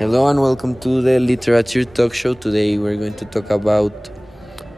Hello and welcome to the Literature Talk Show. Today we're going to talk about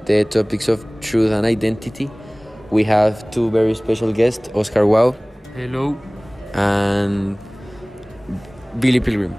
the topics of truth and identity. We have two very special guests, Oscar Wao Hello. and Billy Pilgrim.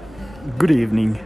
Good evening.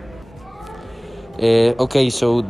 Uh, okay, so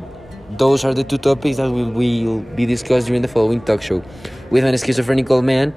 those are the two topics that will, will be discussed during the following talk show. With an schizophrenic old man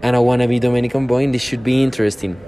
and a wannabe Dominican boy, this should be interesting.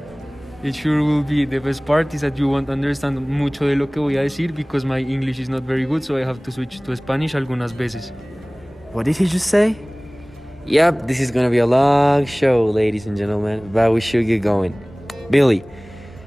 It sure will be. The best part is that you won't understand mucho de lo que voy a decir because my English is not very good, so I have to switch to Spanish algunas veces. What did he just say? Yep, this is gonna be a long show, ladies and gentlemen, but we should get going. Billy,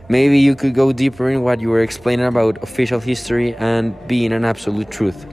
maybe you could go deeper in what you were explaining about official history and being an absolute truth.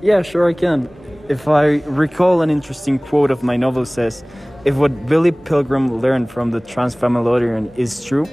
Yeah, sure I can. If I recall an interesting quote of my novel says, if what Billy Pilgrim learned from the Tralfamadorian is true,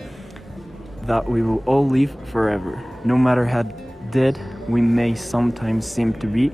that we will all live forever. No matter how dead we may sometimes seem to be,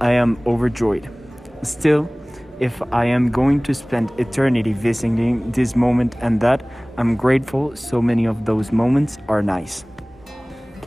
I am overjoyed. Still, if I am going to spend eternity visiting this moment and that, I'm grateful so many of those moments are nice.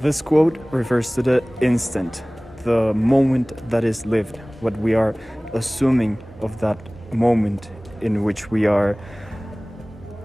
This quote refers to the instant, the moment that is lived, what we are assuming of that moment in which we are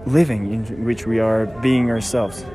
living, in which we are being ourselves.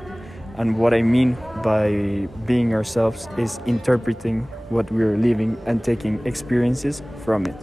And what I mean by being ourselves is interpreting what we are living and taking experiences from it.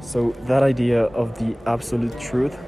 So, that idea of the absolute truth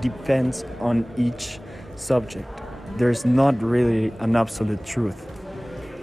depends on each subject. There's not really an absolute truth.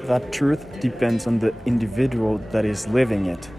That truth depends on the individual that is living it.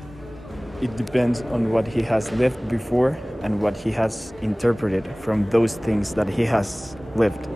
It depends on what he has lived before and what he has interpreted from those things that he has lived.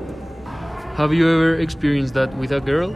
Have you ever experienced that with a girl?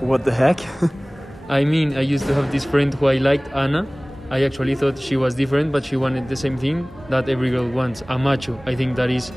What the heck? I mean, I used to have this friend who I liked, Anna. I actually thought she was different, but she wanted the same thing that every girl wants a macho. I think that is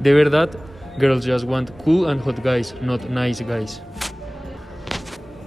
de verdad. Girls just want cool and hot guys, not nice guys.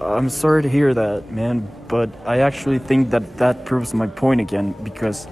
I'm sorry to hear that, man, but I actually think that that proves my point again because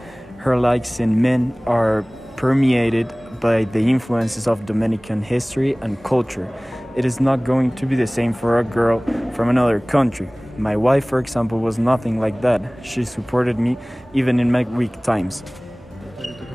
her likes in men are permeated by the influences of Dominican history and culture. It is not going to be the same for a girl from another country. My wife, for example, was nothing like that. She supported me even in my weak times.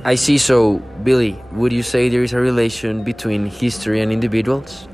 I see, so, Billy, would you say there is a relation between history and individuals?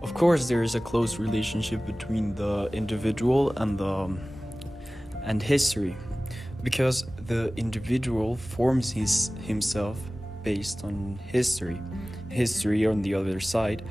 Of course, there is a close relationship between the individual and the um, and history, because the individual forms his himself based on history. History, on the other side,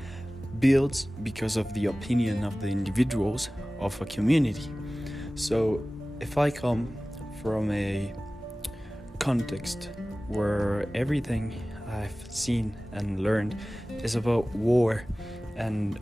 builds because of the opinion of the individuals of a community. So, if I come from a context where everything I've seen and learned is about war and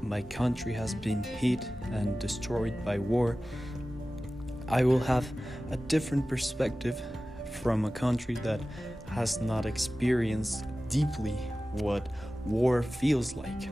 my country has been hit and destroyed by war, I will have a different perspective from a country that has not experienced deeply what war feels like.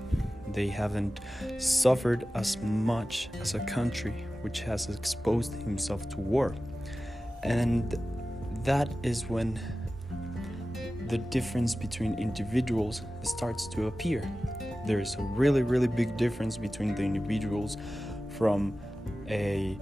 They haven't suffered as much as a country which has exposed himself to war. And that is when the difference between individuals starts to appear. There is a really, really big difference between the individuals from a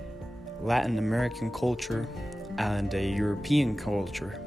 Latin American culture and a European culture.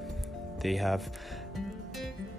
They have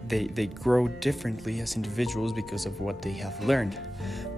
they, they grow differently as individuals because of what they have learned,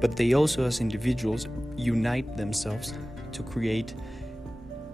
but they also, as individuals, unite themselves to create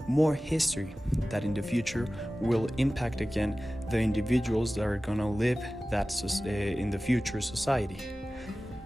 more history that in the future will impact again the individuals that are gonna live that uh, in the future society.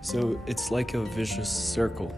So it's like a vicious circle.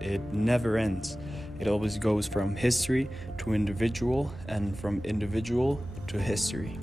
It never ends. It always goes from history to individual and from individual to history.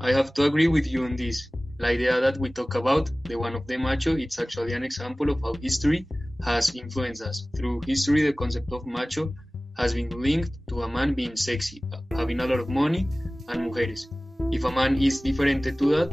I have to agree with you on this. The idea that we talk about, the one of the macho, it's actually an example of how history has influenced us. Through history, the concept of macho has been linked to a man being sexy, having a lot of money, and mujeres. If a man is different to that,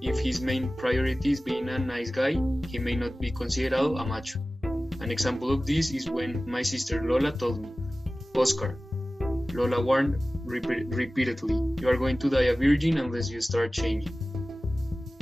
if his main priority is being a nice guy, he may not be considered a macho. An example of this is when my sister Lola told me, Oscar, Lola warned repeatedly, You are going to die a virgin unless you start changing.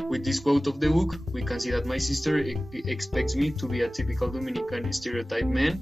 With this quote of the book, we can see that my sister expects me to be a typical Dominican stereotype man.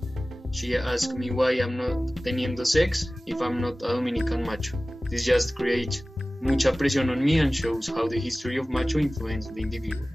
She asks me why I'm not teniendo sex if I'm not a Dominican macho. This just creates mucha presión on me and shows how the history of macho influenced the individual.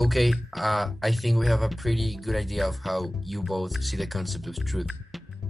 Okay, uh, I think we have a pretty good idea of how you both see the concept of truth.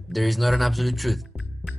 There is not an absolute truth.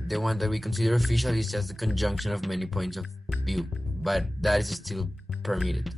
The one that we consider official is just the conjunction of many points of view, but that is still permitted.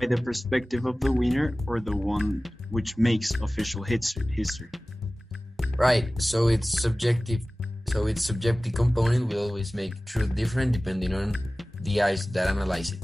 By the perspective of the winner or the one which makes official history. Right, so it's subjective. So its subjective component will always make truth different depending on the eyes that analyze it.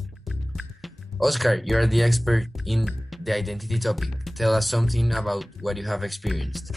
Oscar, you are the expert in the identity topic. Tell us something about what you have experienced.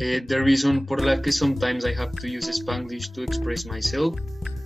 Uh, the reason por la sometimes I have to use Spanish to express myself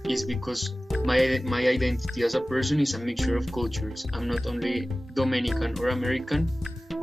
is because my my identity as a person is a mixture of cultures. I'm not only Dominican or American.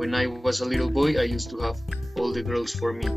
When I was a little boy, I used to have all the girls for me.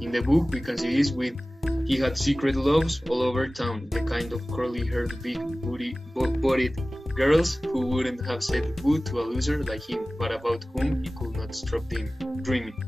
In the book, we can see this with he had secret loves all over town, the kind of curly-haired, big booty, bodied girls who wouldn't have said boo to a loser like him, but about whom he could not stop dreaming.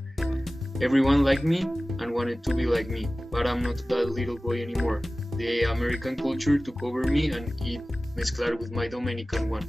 Everyone liked me and wanted to be like me, but I'm not that little boy anymore. The American culture took over me and it mescled with my Dominican one.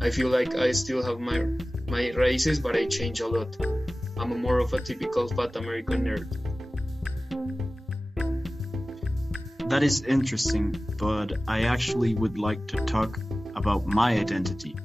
I feel like I still have my my races, but I change a lot. I'm more of a typical fat American nerd. That is interesting, but I actually would like to talk about my identity.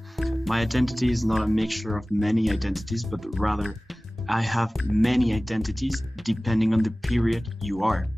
My identity is not a mixture of many identities, but rather I have many identities depending on the period you are.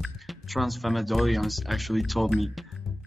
Tralfamadorians actually told me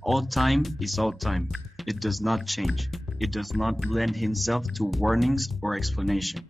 all time is all time. It does not change. It does not lend himself to warnings or explanation.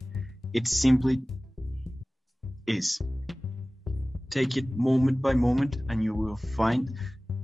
It simply is. Take it moment by moment, and you will find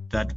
that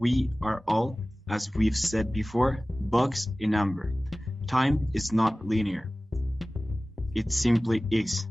we are all as we've said before, bugs in amber. Time is not linear. It simply is.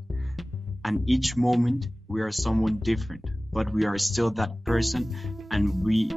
And each moment we are someone different, but we are still that person and we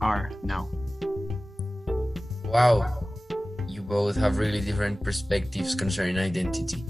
are now. Wow. You both have really different perspectives concerning identity.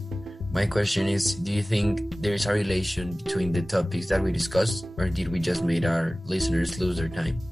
My question is Do you think there is a relation between the topics that we discussed, or did we just make our listeners lose their time?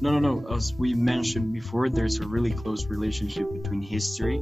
No, no, no. As we mentioned before, there's a really close relationship between history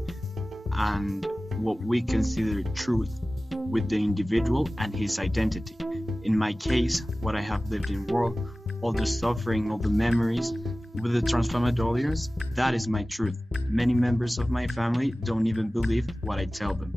and what we consider truth with the individual and his identity. In my case, what I have lived in world, all the suffering, all the memories, with the Tralfamadorians, that is my truth. Many members of my family don't even believe what I tell them.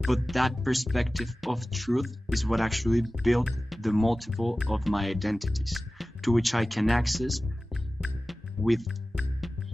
But that perspective of truth is what actually built the multiple of my identities to which I can access with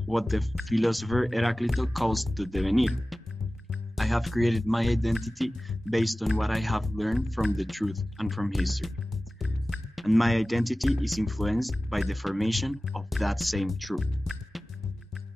what the philosopher Heraclito calls the devenir. I have created my identity based on what I have learned from the truth and from history. And my identity is influenced by the formation of that same truth.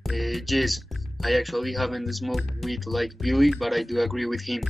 Uh, yes, I actually haven't smoked weed like Billy, but I do agree with him.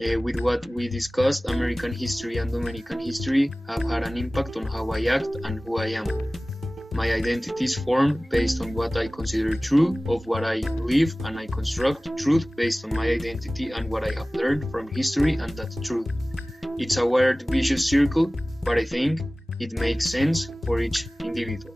Uh, with what we discussed, American history and Dominican history have had an impact on how I act and who I am. My identity is formed based on what I consider true of what I believe, and I construct truth based on my identity and what I have learned from history and that truth. It's a weird vicious circle, but I think it makes sense for each individual.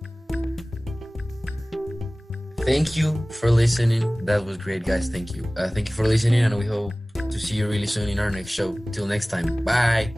Thank you for listening. That was great, guys. Thank you. Uh, thank you for listening, and we hope to see you really soon in our next show. Till next time. Bye.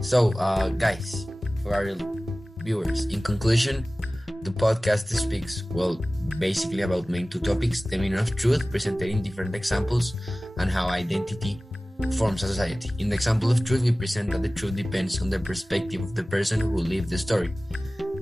So, uh, guys, for our viewers, in conclusion, the podcast speaks, well, basically about main two topics the meaning of truth presented in different examples and how identity forms a society. In the example of truth, we present that the truth depends on the perspective of the person who lived the story.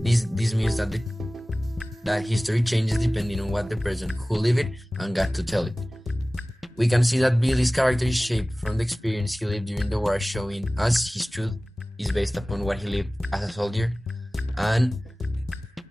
This, this means that the that history changes depending on what the person who lived it and got to tell it. We can see that Billy's character is shaped from the experience he lived during the war, showing us his truth is based upon what he lived as a soldier. And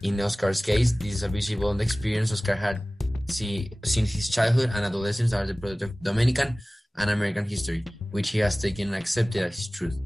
in Oscar's case, this is a visible on the experience Oscar had see, since his childhood and adolescence are the product of Dominican and American history, which he has taken and accepted as truth.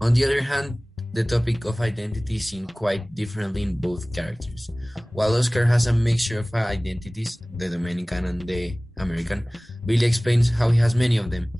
On the other hand, the topic of identity is seen quite differently in both characters. While Oscar has a mixture of identities, the Dominican and the American, Billy explains how he has many of them,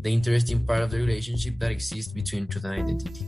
the interesting part of the relationship that exists between truth and identity.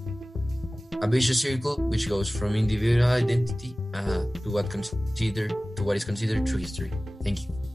A vicious circle which goes from individual identity uh, to what considered to what is considered true history. Thank you.